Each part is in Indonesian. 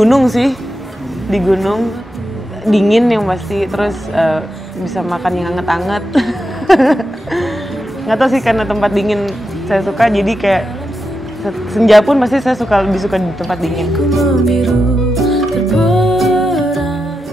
gunung sih. Di gunung dingin yang pasti terus eh, bisa makan yang anget-anget. Nggak tahu sih karena tempat dingin saya suka jadi kayak se- senja pun pasti saya suka lebih suka di tempat dingin.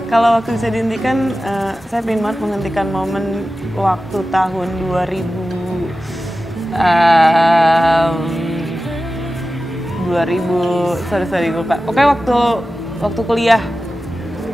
Kalau waktu bisa dihentikan eh, saya pengen banget menghentikan momen waktu tahun 2000 em, 2000 sorry sorry gue lupa. Oke waktu waktu kuliah.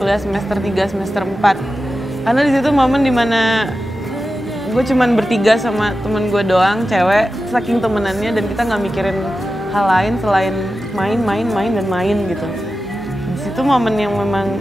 Kuliah semester 3 semester 4 karena di situ momen di mana gue cuman bertiga sama temen gue doang cewek saking temenannya dan kita nggak mikirin hal lain selain main main main dan main gitu. Di situ momen yang memang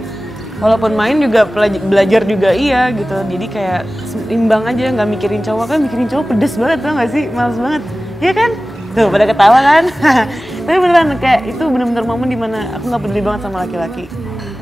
walaupun main juga belajar juga iya gitu. Jadi kayak imbang aja nggak mikirin cowok. Kan mikirin cowok pedes banget tau gak sih? Males banget. Iya kan? Tuh pada ketawa kan tapi beneran kayak itu bener-bener momen di mana aku nggak peduli banget sama laki-laki.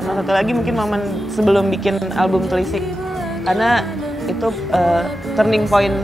Sama satu lagi mungkin momen sebelum bikin album telisik. Karena itu eh, turning point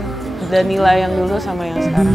Danila yang dulu sama yang sekarang.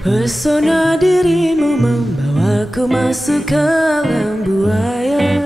Pesona dirimu membawaku masuk ke alam buaya.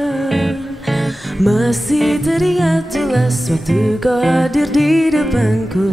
Masih teringat jelas waktu kau hadir di depanku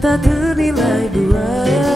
tak ternilai buaya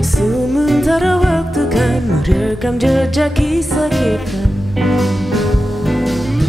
Sementara waktu kan merekam jejak kisah kita.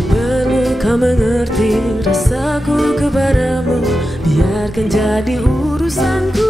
Perlu kau mengerti rasaku kepadamu Biarkan jadi urusanku.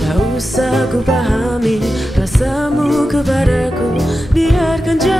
Tak usah ku pahami rasamu kepadaku Biarkan jadi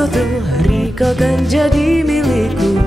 suatu hari kau kan jadi milikku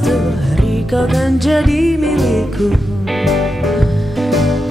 suatu hari kau kan jadi milikku.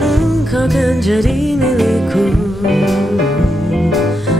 Engkau kan jadi milikku.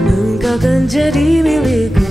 Engkau kan jadi milikku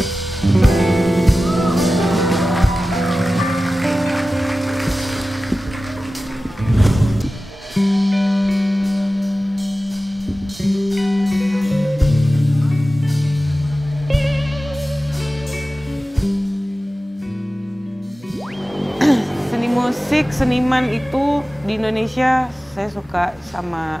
musik seniman itu di Indonesia saya suka sama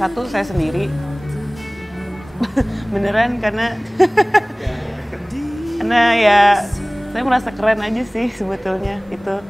satu saya sendiri. Beneran karena karena ya saya merasa keren aja sih sebetulnya itu.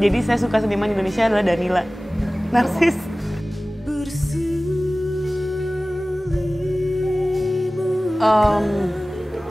Jadi saya suka seniman Indonesia adalah Danila narsis. Em,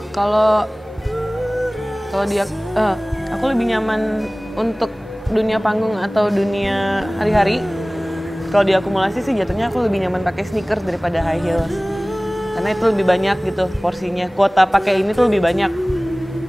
Kalau kalau dia eh, aku lebih nyaman untuk dunia panggung atau dunia hari-hari. Kalau diakumulasi sih jatuhnya aku lebih nyaman pakai sneakers daripada high heels. Karena itu lebih banyak gitu porsinya. Kuota pakai ini tuh lebih banyak.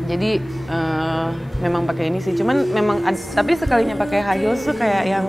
Jadi eh, memang pakai ini sih. Cuman memang tapi sekalinya pakai high heels tuh kayak yang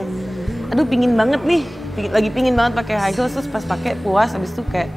aduh pingin banget nih. Lagi pingin banget pakai high heels terus pas pakai puas habis itu kayak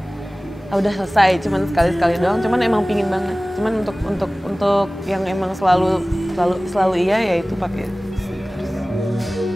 ah, udah selesai cuman sekali sekali doang cuman emang pingin banget cuman untuk untuk untuk yang emang selalu selalu selalu iya ya itu pakai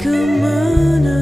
Ke mana?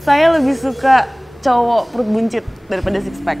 Saya lebih suka cowok perut buncit daripada six pack.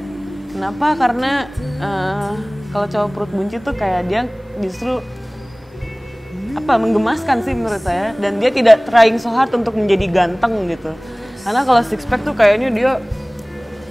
Kenapa? Karena eh, kalau cowok perut buncit tuh kayak dia justru apa menggemaskan sih menurut saya. Dan dia tidak trying so hard untuk menjadi ganteng gitu. Karena kalau six pack tuh kayaknya dia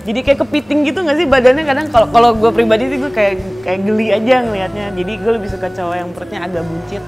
jadi kayak kepiting gitu nggak sih badannya? Kadang kalau kalau gue pribadi sih gue kayak kayak geli aja ngelihatnya jadi gue lebih suka cowok yang perutnya agak buncit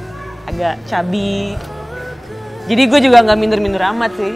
agak cabi. Jadi gue juga nggak minder-minder amat sih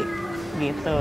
gitu